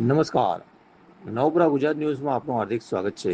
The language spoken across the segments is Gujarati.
નમસ્કાર. નવપુરા ગુજરાત ન્યૂઝમાં આપનું હાર્દિક સ્વાગત છે.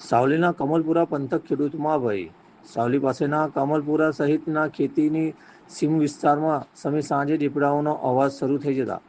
સાવલીના કમલપુરા પંથક ખેડૂત મહાભાઈ સાવલી પાસેના કમલપુરા સહિતના ખેતીની સીમ વિસ્તારમાં સમી સાંજે દીપડાઓનો અવાજ શરૂ થઈ જતા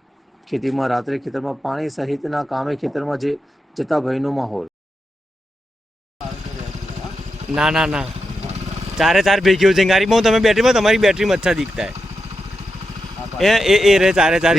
ખેતીમાં રાત્રે ખેતરમાં પાણી સહિતના કામે ખેતરમાં જે જતા ભયનો માહોલ. ના ના ના. ચારે ચાર ભેગી હોય છે ગાડીમાં તમે બેટરીમાં તમારી બેટરી મચ્છા દીખતા એ એ રે ચારે ચાર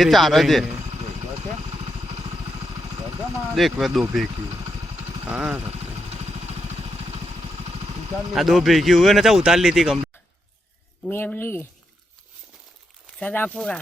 चार है होंगे। देख वे दो बेकी हाँ આ દો ભેગી हुए ना तो उतार लेती कम મેવલી સદાપુરા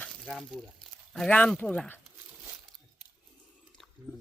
રામપુરા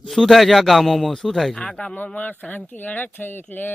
શું થાય છે આ ગામોમાં શું થાય છે આ ગામોમાં શાંતિ એળે છે એટલે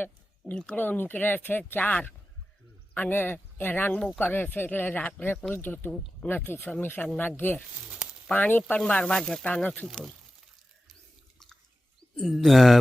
દીપડો નીકળે છે ચાર અને હેરાન બહુ કરે છે એટલે રાત્રે કોઈ જતું નથી સમીસાનના ઘેર પાણી પણ મારવા જતા નથી કોઈ અ,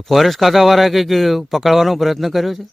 ફોરેસ્ટ ખાતાવાળાએ કંઈક પકડવાનો પ્રયત્ન કર્યો છે?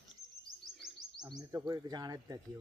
અમને તો કોઈ જાણે જ નથી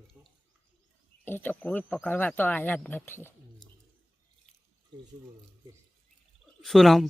એ તો કોઈ પકડવા તો આવ્યા જ નથી. શું નામ?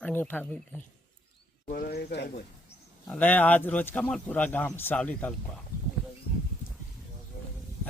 અને હવે આજ રોજ કમલપુરા ગામ સાવલી તાલુકા.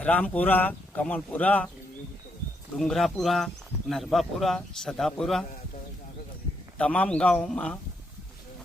રામપુરા કમલપુરા ડુંગરાપુરા નરબાપુરા સદાપુરા. તમામ ગામોમાં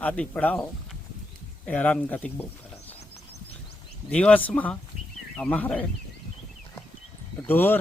આ દીપડાઓ હેરાનગતિ બહુ કરે છે. દિવસમાં અમારે ઢોર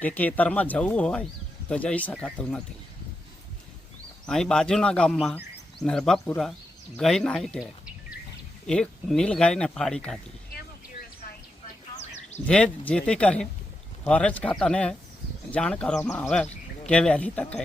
કે ખેતરમાં જવું હોય તો જઈ શકાતું નથી. અહીં બાજુના ગામમાં નરબાપુરા ગઈ નાઈટે એક નીલગાયને ફાડી કાઢી. જે જેથી કરી ફોરેસ્ટ ખાતાને જાણ કરવામાં આવે કે વહેલી તકે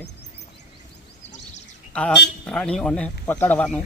આ પ્રાણીઓને પકડવાનો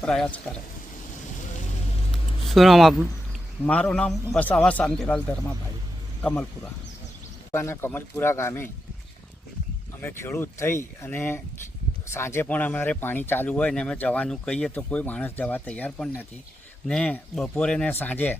પ્રયાસ કરે. શું નામ આપનું? મારું નામ વસાવા શાંતિલાલ ધર્માભાઈ કમલપુરા. તાલુકાના કમલપુરા ગામે અમે ખેડૂત થઈ અને સાંજે પણ અમારે પાણી ચાલુ હોય ને અમે જવાનું કહીએ તો કોઈ માણસ જવા તૈયાર પણ નથી. ને બપોરે ને સાંજે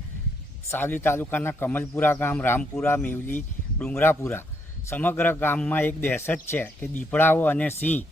સાવલી તાલુકાના કમલપુરા ગામ રામપુરા મેવલી ડુંગરાપુરા સમગ્ર ગામમાં એક દહેશત છે કે દીપડાઓ અને સિંહ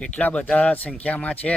એટલા બધા સંખ્યામાં છે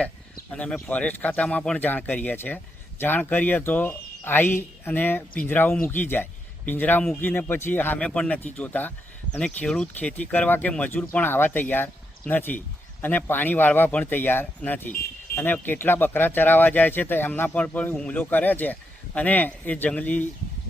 અને અમે ફોરેસ્ટ ખાતામાં પણ જાણ કરીએ છીએ. જાણ કરીએ તો આવી અને પિંજરાઓ મૂકી જાય. પિંજરા મૂકીને પછી સામે પણ નથી જોતા અને ખેડૂત ખેતી કરવા કે મજૂર પણ આવવા તૈયાર નથી અને પાણી વાળવા પણ તૈયાર નથી. અને કેટલા બકરા ચરાવવા જાય છે તો એમના પર પણ હુમલો કરે છે અને એ જંગલી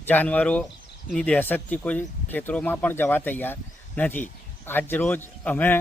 જાનવરોની દહેશતથી કોઈ ખેતરોમાં પણ જવા તૈયાર નથી. આજ રોજ અમે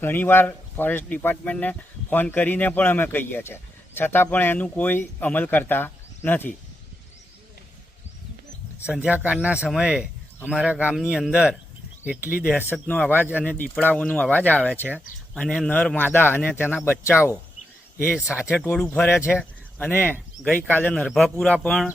ઘણીવાર ફોરેસ્ટ ડિપાર્ટમેન્ટને ફોન કરીને પણ અમે કહીએ છીએ. છતાં પણ એનું કોઈ અમલ કરતા નથી. સંધ્યાકાળના સમયે અમારા ગામની અંદર એટલી દહેશતનો અવાજ અને દીપડાઓનો અવાજ આવે છે અને નર માદા અને તેના બચ્ચાઓ એ સાથે ટોળું ફરે છે અને ગઈકાલે નરભાપુરા પણ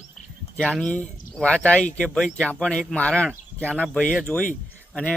ત્યાંની વાત આવી કે ભાઈ ત્યાં પણ એક મારણ ત્યાંના ભાઈએ જોઈ અને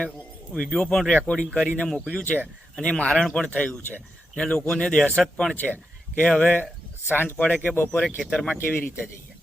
વીડિયો પણ રેકોર્ડિંગ કરીને મોકલ્યું છે. અને મારણ પણ થયું છે. ને લોકોને દહેશત પણ છે કે હવે સાંજ પડે કે બપોરે ખેતરમાં કેવી રીતે જઈએ.